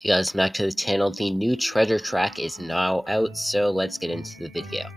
Hey guys, back to the channel. The new treasure track is now out, so let's get into the video.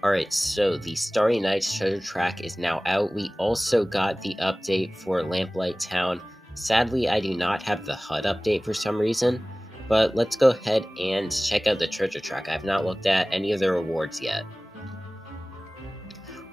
Alright, so the Starry Knights treasure track is now out. We also got the update for Lamplight Town. Sadly, I do not have the HUD update for some reason, but let's go ahead and check out the treasure track. I have not looked at any of the rewards yet.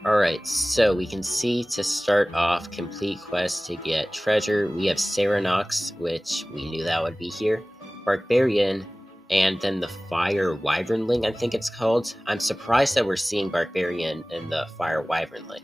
Alright, so we can see to start off complete quest to get treasure. We have Cerenox, which we knew that would be here. Barkbarian, and then the Fire Wyvernling, I think it's called. I'm surprised that we're seeing Barkbarian in the Fire Wyvernling.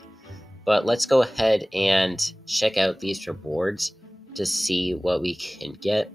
But let's go ahead and check out these rewards to see what we can get.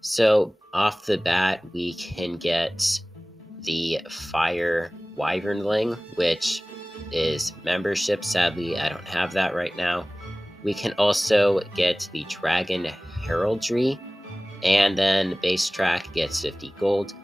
So, off the bat, we can get the Fire Wyvernling, which is membership. Sadly, I don't have that right now. We can also get the Dragon Heraldry, and then base track gets 50 gold.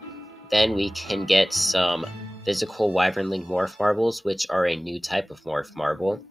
Then we can get some physical Wyvernling Morph Marbles, which are a new type of Morph Marble.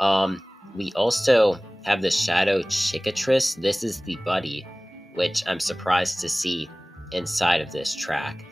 Um, we also have the Shadow Cicatrice. This is the buddy, which I'm surprised to see inside of this track.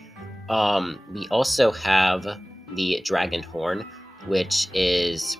Um, we also have the Dragon Horn, which is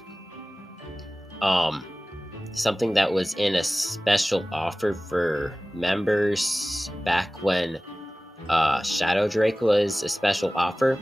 um, something that was in a special offer for members back when uh, Shadow Drake was a special offer.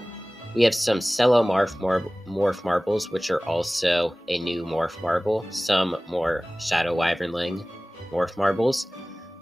We have some Cello Morph, Mor- Morph Marbles, which are also a new Morph Marble. Some more Shadow Wyvernling Morph Marbles.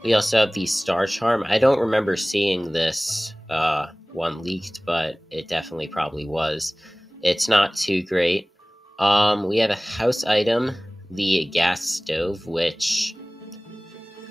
We also have the Star Charm. I don't remember seeing this uh, one leaked, but it definitely probably was. It's not too great. Um, we have a house item the gas stove, which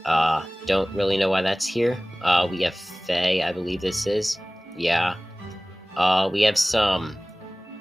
uh, don't really know why that's here. Uh, we have Faye, I believe this is. Yeah. Uh, we have some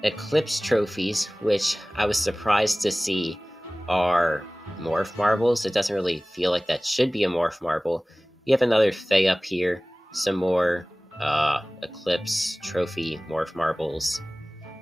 Eclipse trophies, which I was surprised to see are Morph Marbles. It doesn't really feel like that should be a Morph Marble. We have another Faye up here, some more uh, Eclipse trophy Morph Marbles.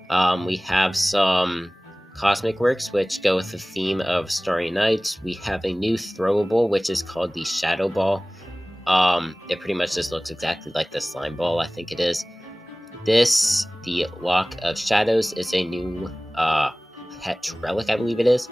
Um, we have some Cosmic Works, which go with the theme of Starry Knights. We have a new throwable, which is called the Shadow Ball. Um, it pretty much just looks exactly like the slime ball, I think it is. This, the Lock of Shadows, is a new uh, pet relic, I believe it is.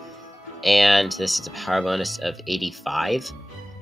And this is a power bonus of 85.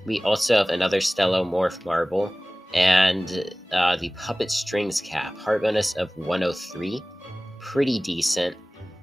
We also have another Stello Morph Marble and uh, the Puppet Strings Cap, heart bonus of 103. Pretty decent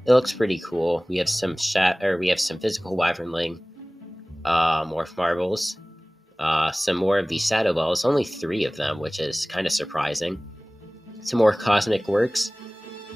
it looks pretty cool. We have some shat or we have some physical wyvernling uh, morph marbles. Uh, some more of these shadow balls, only three of them, which is kind of surprising. Some more cosmic works.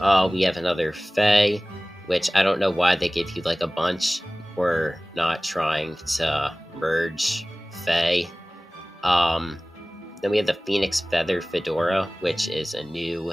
Uh, we have another Fae, which I don't know why they give you like a bunch. We're not trying to merge Fae. Um, then we have the Phoenix Feather Fedora, which is a new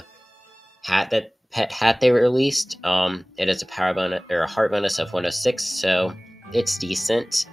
hat that pet hat they released. Um, it is a power bonus or a heart bonus of 106, so it's decent.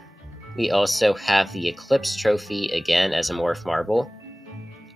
We also have the Eclipse Trophy again as a Morph Marble.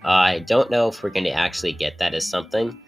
I don't know if we're going to actually get that as something,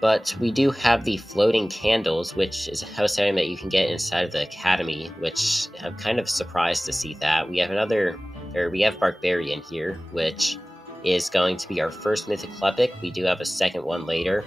but we do have the Floating Candles, which is a house item that you can get inside of the Academy, which I'm kind of surprised to see that. We have another, or we have Barkbarian here, which is going to be our first Mythic Epic. We do have a second one later.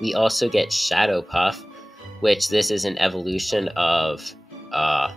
We also get Shadow Puff, which this is an evolution of uh,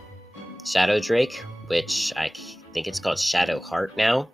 Shadow Drake, which I think it's called Shadow Heart now.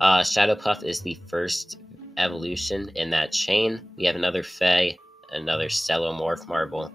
Uh, Shadow Puff is the first evolution in that chain. We have another Fae, another Stellomorph Marble.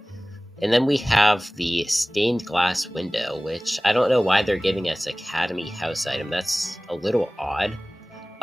And then we have the stained glass window, which I don't know why they're giving us Academy house item. That's a little odd.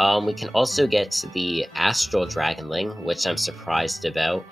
Um, we can also get the Astral Dragonling, which I'm surprised about.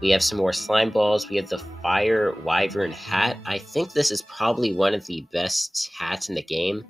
We have some more slime balls. We have the Fire Wyvern hat. I think this is probably one of the best hats in the game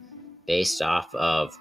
based off of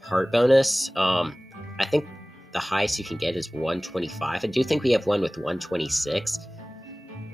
heart bonus. Um, I think the highest you can get is 125. I do think we have one with 126.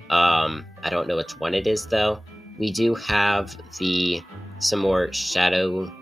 Um, I don't know which one it is though. We do have the some more shadow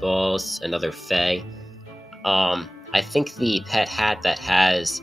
balls, another Fae. Um, I think the pet hat that has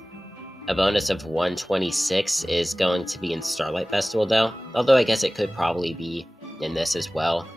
a bonus of 126 is going to be in Starlight Festival, though. Although I guess it could probably be in this as well.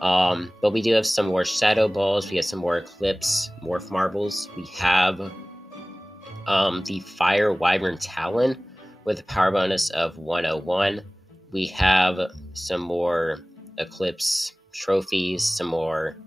Um, but we do have some more Shadow Balls. We have some more Eclipse Morph Marbles. We have um, the Fire Wyvern Talon with a power bonus of 101. We have some more Eclipse trophies, some more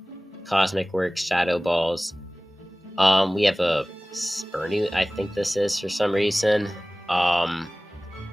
Cosmic Work Shadow Balls. Um, we have a Spurnu, I think this is for some reason. Um,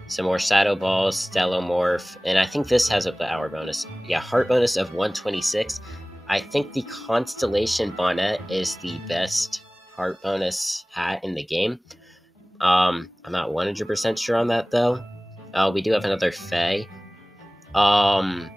some more Shadow Balls, Stellomorph, and I think this has a power bonus. Yeah, Heart bonus of 126. I think the Constellation Bonnet is the best Heart bonus hat in the game. Um, I'm not 100% sure on that though. Uh, we do have another Fae. Um,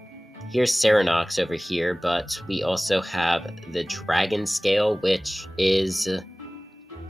here's Cerenox over here, but we also have the Dragon Scale, which is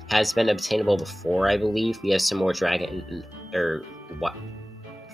has been obtainable before, I believe. We have some more dragon or what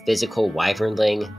physical Wyvernling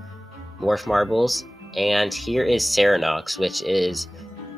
morph marbles, and here is Cerenox, which is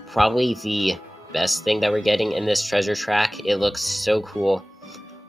probably the best thing that we're getting in this treasure track. It looks so cool.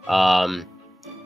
Um,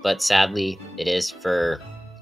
but sadly, it is for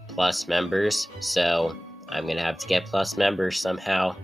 plus members, so I'm gonna have to get plus members somehow.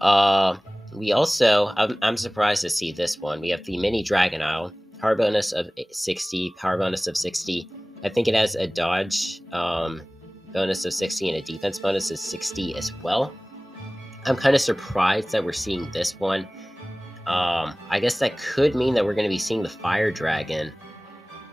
Uh, we also, I'm, I'm surprised to see this one. We have the mini Dragon Dragonile, power bonus of 60, power bonus of 60. I think it has a dodge um, bonus of 60 and a defense bonus of 60 as well. I'm kind of surprised that we're seeing this one. Um, I guess that could mean that we're going to be seeing the Fire Dragon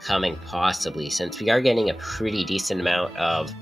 coming possibly, since we are getting a pretty decent amount of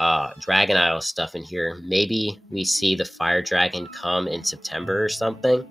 uh, Dragon Isle stuff in here. Maybe we see the Fire Dragon come in September or something,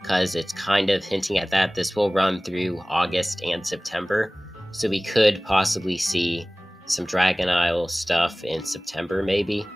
because it's kind of hinting at that. This will run through August and September, so we could possibly see some Dragon Isle stuff in September, maybe.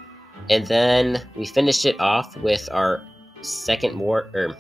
And then we finished it off with our second more or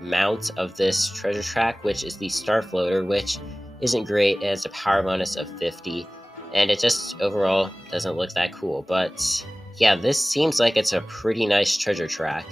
mount of this treasure track, which is the Star Floater, which isn't great. It has a power bonus of 50, and it just overall doesn't look that cool. But yeah, this seems like it's a pretty nice treasure track.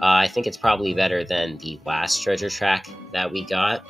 Uh, I think it's probably better than the last treasure track that we got.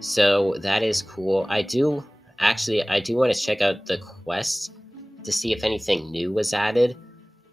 So that is cool. I do actually, I do want to check out the quest to see if anything new was added.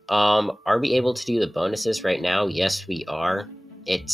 Um, are we able to do the bonuses right now? Yes, we are. It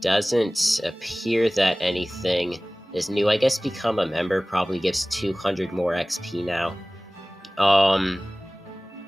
doesn't appear that anything is new. I guess become a member probably gives 200 more XP now. Um,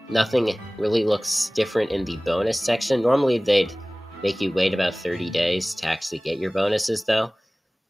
nothing really looks different in the bonus section. Normally they'd make you wait about 30 days to actually get your bonuses though.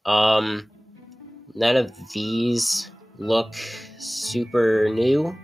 Um, none of these look super new.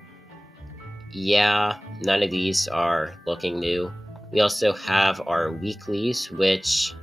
Yeah, none of these are looking new. We also have our weeklies, which,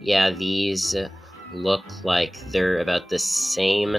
yeah, these look like they're about the same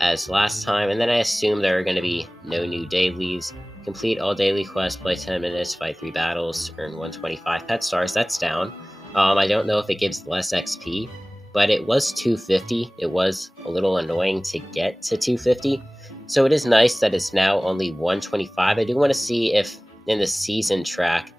as last time. And then I assume there are going to be no new dailies. Complete all daily quests, play 10 minutes, fight 3 battles, earn 125 pet stars. That's down. Um, I don't know if it gives less XP, but it was 250. It was a little annoying to get to 250. So it is nice that it's now only 125. I do want to see if in the season track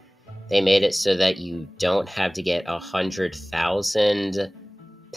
they made it so that you don't have to get a hundred thousand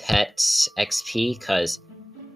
pets XP because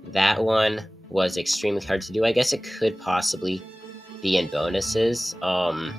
that one was extremely hard to do. I guess it could possibly be in bonuses. Um,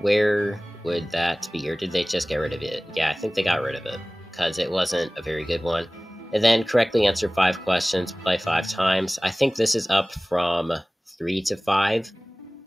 where would that be, or did they just get rid of it? Yeah, I think they got rid of it because it wasn't a very good one. And then correctly answer five questions, play five times. I think this is up from three to five.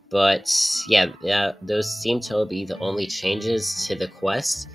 But yeah, yeah, those seem to be the only changes to the quest.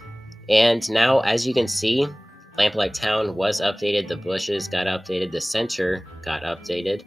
And now, as you can see, Lamplight Town was updated, the bushes got updated, the center got updated.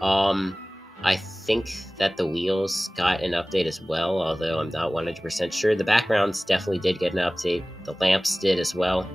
Um, I think that the wheels got an update as well, although I'm not 100% sure. The backgrounds definitely did get an update. The lamps did as well.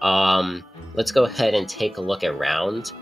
Um, let's go ahead and take a look around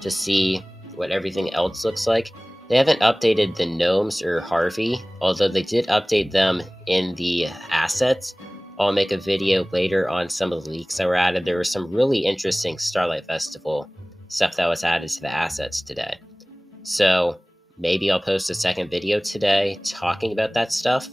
to see what everything else looks like. They haven't updated the gnomes or Harvey, although they did update them in the assets. I'll make a video later on some of the leaks that were added. There was some really interesting Starlight Festival stuff that was added to the assets today. So maybe I'll post a second video today talking about that stuff.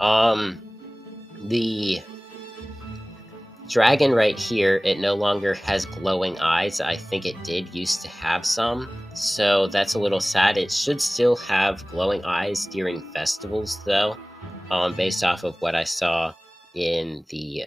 Um, the dragon right here, it no longer has glowing eyes. I think it did used to have some, so that's a little sad. It should still have glowing eyes during festivals, though. um, based off of what I saw in the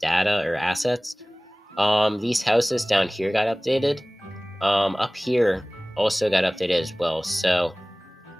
data or assets. Um, these houses down here got updated. Um, up here also got updated as well. So,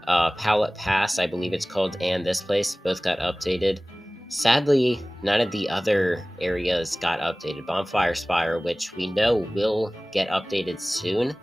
uh, Pallet Pass, I believe it's called, and this place both got updated. Sadly, none of the other areas got updated. Bonfire Spire, which we know will get updated soon,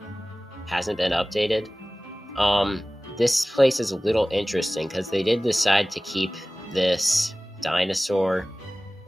hasn't been updated. Um, this place is a little interesting because they did decide to keep this dinosaur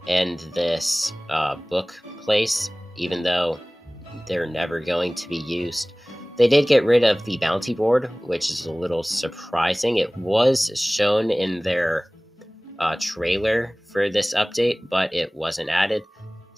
and this uh, book place, even though they're never going to be used. They did get rid of the bounty board, which is a little surprising. It was shown in their uh, trailer for this update, but it wasn't added.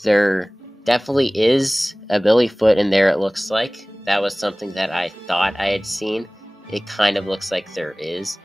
There definitely is a Billy Foot in there, it looks like. That was something that I thought I had seen. It kind of looks like there is.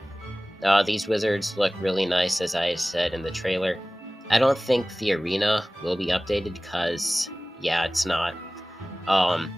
Uh, these wizards look really nice, as I said in the trailer. I don't think the arena will be updated because, yeah, it's not. Um,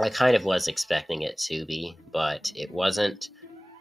I kind of was expecting it to be, but it wasn't.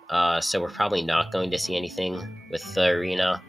Uh, so we're probably not going to see anything with the arena.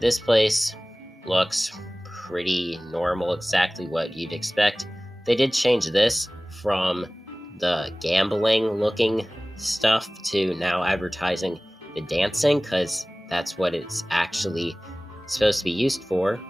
This place looks pretty normal, exactly what you'd expect. They did change this from the gambling looking stuff to now advertising the dancing because that's what it's actually supposed to be used for.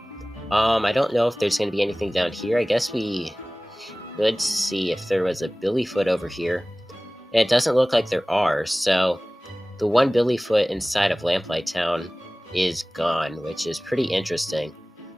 Um, I don't know if there's going to be anything down here. I guess we could see if there was a Billyfoot over here. And it doesn't look like there are, so the one Billyfoot inside of Lamplight Town is gone, which is pretty interesting.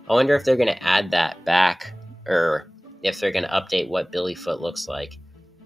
I wonder if they're going to add that back, or if they're going to update what Billyfoot looks like.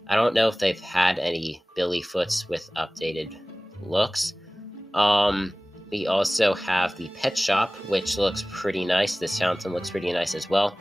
I don't know if they've had any Billyfoots with updated looks. Um, we also have the pet shop, which looks pretty nice. This fountain looks pretty nice as well.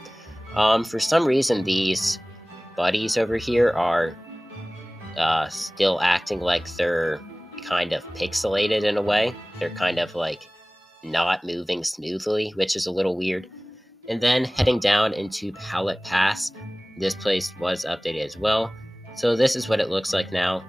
Um, for some reason, these buddies over here are uh, still acting like they're kind of pixelated in a way. They're kind of like not moving smoothly, which is a little weird. And then heading down into Pallet Pass, this place was updated as well. So this is what it looks like now.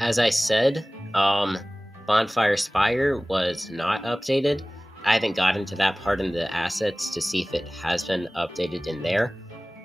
As I said, um, Bonfire Spire was not updated. I haven't gotten to that part in the assets to see if it has been updated in there.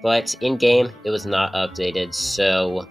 But in game, it was not updated, so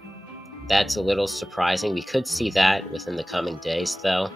that's a little surprising. We could see that within the coming days, though.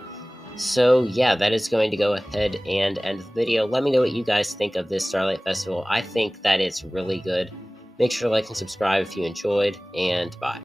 So yeah, that is going to go ahead and end the video. Let me know what you guys think of this Starlight Festival. I think that it's really good. Make sure to like and subscribe if you enjoyed, and bye.